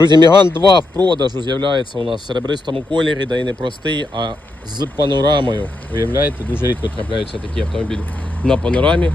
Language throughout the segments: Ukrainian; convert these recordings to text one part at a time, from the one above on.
Друзі, Міган 2 в продажу з'являється у нас в серебристому кольорі, да і не простий, а з панорамою. Уявляєте, дуже рідко трапляються такі автомобілі на панорамі.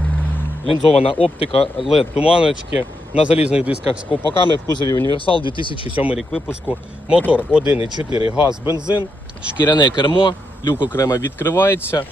Лінзована оптика, led туманочки на залізних дисках з ковпаками в кузові універсал 2007 рік випуску. Мотор 1,4 газ, бензин, шкіряне кермо, люк окремо відкривається.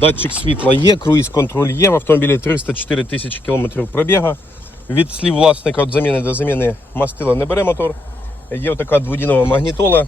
Датчик світла є, круїз-контроль є. В автомобілі 304 тисячі кілометрів пробіга. Від слів власника від заміни до заміни мастила не бере мотор. Є така дводінова магнітола.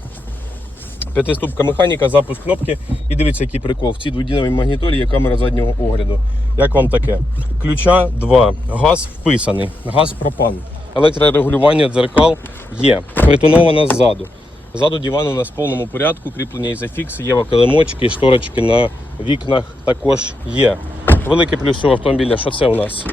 П'ятиступка механіка, запуск кнопки. І дивіться, який прикол. В цій дводіновій магнітолі є камера заднього огляду. Як вам таке? Ключа 2. Газ вписаний. Газ пропан. Електрорегулювання дзеркал є. Притонована ззаду. Ззаду диван у нас в повному порядку, кріплення ізофікси, є килимочки, шторочки на вікнах також є. Великий плюс цього автомобіля, що це у нас?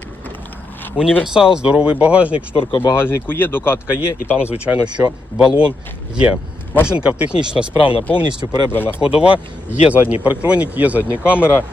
Універсал, здоровий багажник, шторка багажнику є, докатка є, і там, звичайно, що балон є. Машинка технічно справна, повністю перебрана ходова, є задній парктронік, є задня камера.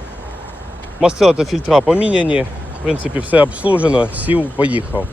Мастила та фільтра поміняні. В принципі, все обслужено, сів, поїхав.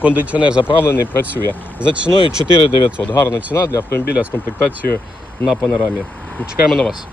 Кондиціонер заправлений, працює. За ціною 4900. Гарна ціна для автомобіля з комплектацією на панорамі. Чекаємо на вас.